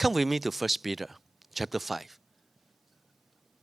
Come with me to 1 Peter chapter 5,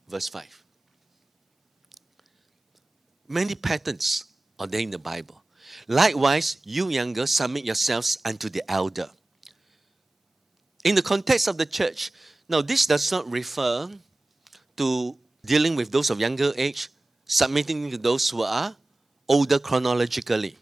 verse 5. Many patterns are there in the Bible. Likewise, you younger, submit yourselves unto the elder. In the context of the church, now this does not refer to dealing with those of younger age, submitting to those who are older chronologically.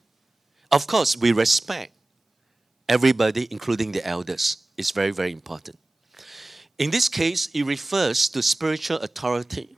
Of course, we respect everybody, including the elders. is very, very important. In this case, it refers to spiritual authority.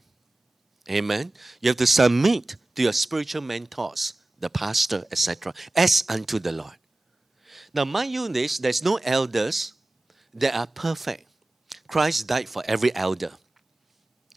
Amen. You have to submit to your spiritual mentors, the pastor, etc., as unto the Lord. Now, mind you, this there's no elders that are perfect. Christ died for every elder.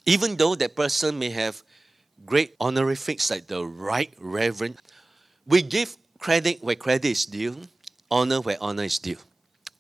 Even though that person may have great honorifics like the right reverend, we give credit where credit is due, honor where honor is due.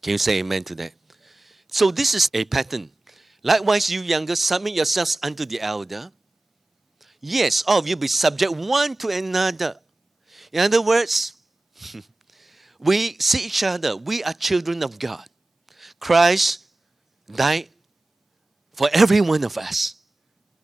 Can you say amen to that? So this is a pattern. Likewise, you younger, submit yourselves unto the elder. Yes, all of you be subject one to another. In other words, we see each other. We are children of God. Christ died for every one of us.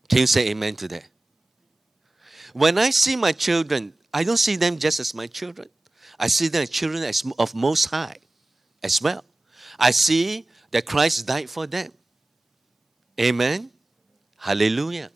Can you say amen to that? When I see my children, I don't see them just as my children. I see them as children of Most High as well. I see that Christ died for them. Amen. Hallelujah.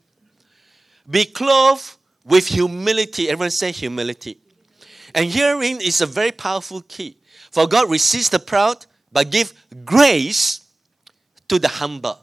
Be clothed with humility. Everyone say humility. And herein is a very powerful key. For God resists the proud, but give grace to the humble.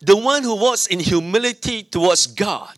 The one who walks in humility towards God.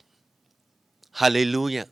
Hallelujah.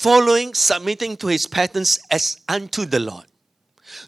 Following, submitting to his patterns as unto the Lord.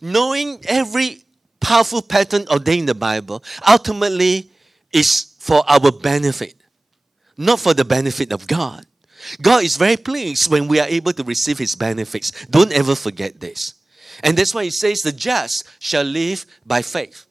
Knowing every powerful pattern ordained in the Bible ultimately is for our benefit, not for the benefit of God. God is very pleased when we are able to receive his benefits. Don't ever forget this. And that's why he says, The just shall live by faith.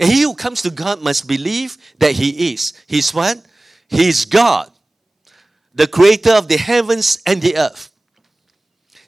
And he who comes to God must believe that he is. He's what? He is God, the creator of the heavens and the earth.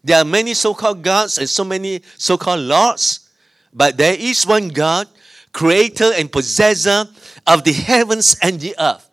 There are many so called gods and so many so called lords, but there is one God, creator and possessor of the heavens and the earth.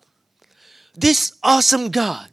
This awesome God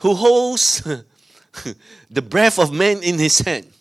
who holds the breath of man in his hand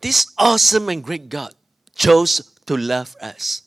this awesome and great God chose to love us.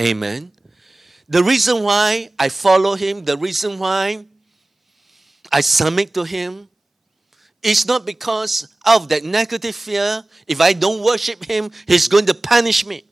Amen. The reason why I follow Him, the reason why I submit to Him, is not because of that negative fear. If I don't worship Him, He's going to punish me.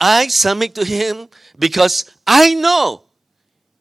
I submit to Him because I know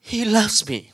He loves me.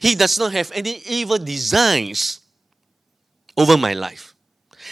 He does not have any evil designs over my life.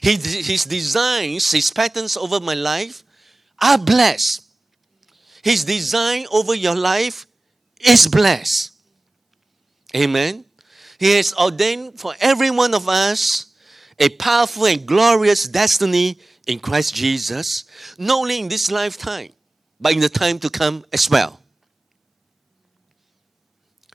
His, designs, his patterns over my life are blessed. His design over your life is blessed. Amen. He has ordained for every one of us a powerful and glorious destiny in Christ Jesus, not only in this lifetime, but in the time to come as well.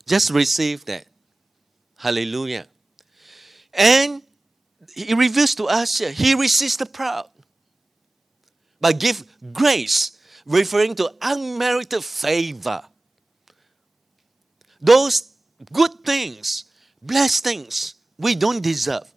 Just receive that. Hallelujah. And he reveals to us here, he resists the proud, but give grace, referring to unmerited favor. Those good things, blessed things, we don't deserve.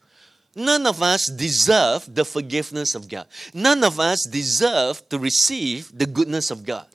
None of us deserve the forgiveness of God. None of us deserve to receive the goodness of God.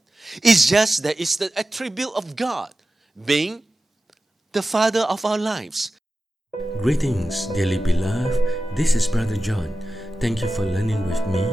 It's just that it's the attribute of God being the Father of our lives. Greetings, dearly beloved. This is Brother John. Thank you for learning with me.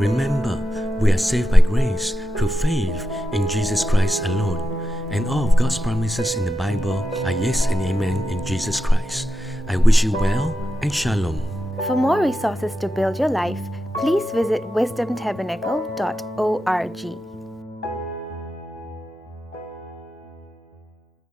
Remember, we are saved by grace through faith in Jesus Christ alone. And all of God's promises in the Bible are yes and amen in Jesus Christ. I wish you well and shalom. For more resources to build your life, please visit wisdomtabernacle.org.